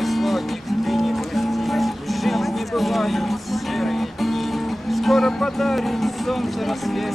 мой слоник, ты не грусти. В жизни бывают серые дни. Скоро подарит солнце рассвет.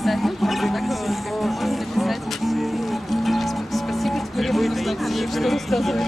Спасибо, теперь я буду знать, что рассказывать.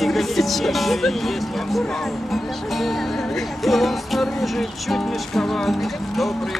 Двигались тише, если он снаружи чуть мешковат, добрые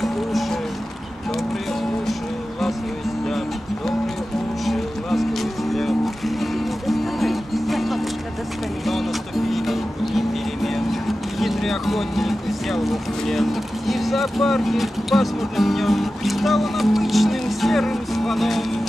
хитрый охотник взял его в плен. И в зоопарке пасмурным днем стал он обычным серым слоном.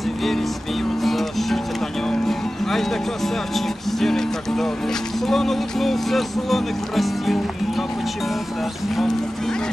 Звери смеются, шутят о нем. Ай да красавчик, серый как дом. Слон улыбнулся, слон их простил, но почему-то он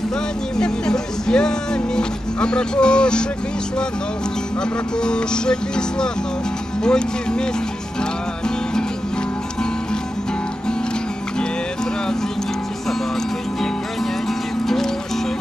станем друзьями. А про кошек и слонов, а про кошек и слонов, пойте вместе с нами. Разведите собакой, не гоняйте кошек.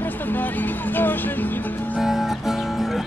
Просто так тоже не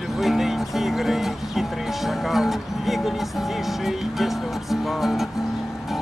Львы да и тигры, хитрый шакал Двигались тише, если он спал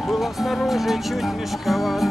Был снаружи чуть мешковат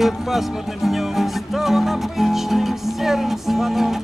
зоопарке пасмурным днем Стал он обычным серым слоном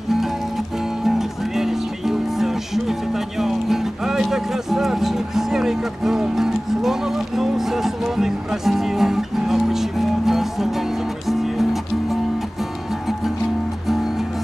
Звери смеются, шутят о нем Ай да красавчик, серый как дом. Слон улыбнулся, слон их простил Но почему-то слон загрустил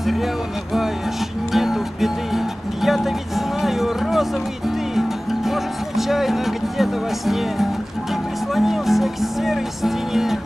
Зря унываешь, нету беды. Я-то ведь знаю, розовый ты. Может, случайно где-то во сне Ты прислонился к серой стене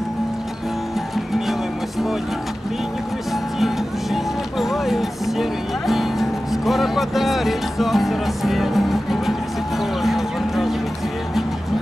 подарит солнце рассвет. Выкрасит кожу в розовый цвет.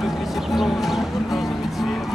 Выкрасит кожу в розовый цвет.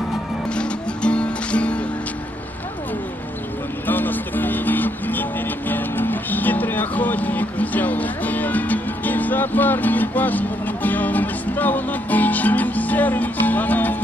Но наступили дни перемен. Хитрый охотник взял в плен. И в зоопарке пасмурным днем Стал он обычным серым слоном.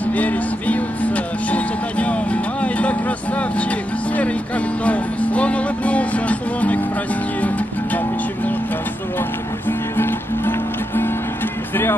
Звери смеются, шутят о нем. Ай да красавчик, серый как дом. Слон улыбнулся, слон их простил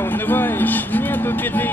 унываешь, нету беды.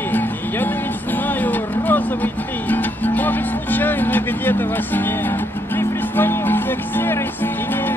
Я-то ведь знаю, розовый ты Может, случайно где-то во сне. Ты прислонился к серой стене.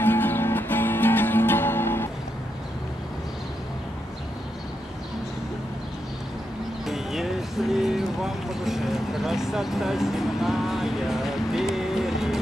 Если вам по душе красота земная, перенесная,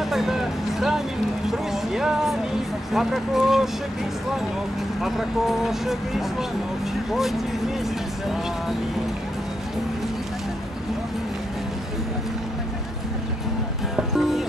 непременно тогда станем друзьями. А про кошек и слонов, а про кошек и слонов, пойте вместе с нами.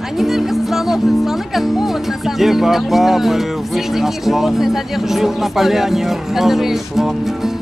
Они только слонов, слоны как повод на самом Где деле, потому бабы что вышли на склон, жил на поляне розовый слон.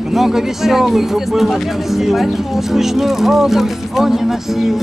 Много веселых было в нем сил, скучную обувь он не носил.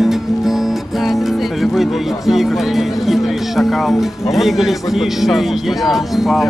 Львы да и тигры, хитрый шакал. Двигались тише, если он спал.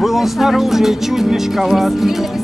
Был он снаружи чуть мешковат.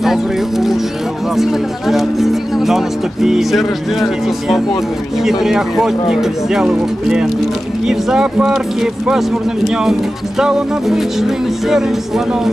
Добрые уши, ласковый взгляд Но наступили Все рождаются свободными. Хитрый охотник взял его в плен. И в зоопарке пасмурным днем Стал он обычным серым слоном.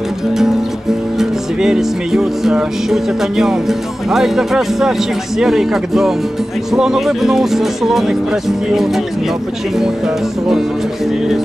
Звери смеются, шутят о нем. Ай да красавчик серый как дом. Слон улыбнулся, слон их простил. Но почему-то слон загрустил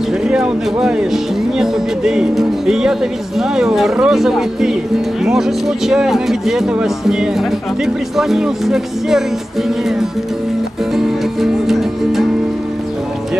Зря унываешь, нету беды. И я-то ведь знаю, розовый ты. Может, случайно где-то во сне Ты прислонился к серой стене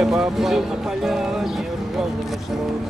Где попал на поляне розовый слон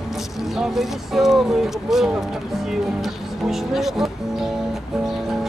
Много веселых было в нем сил. Скучные о-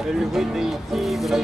Львы да и тигры.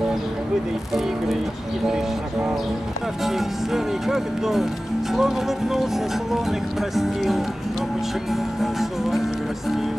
Львы да и тигры, хитрый шакал. Ставчик серый как дом. Слон улыбнулся, слон их простил. Но почему-то слон загрустил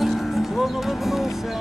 Слон улыбнулся,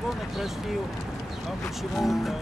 слон их простил. Но почему-то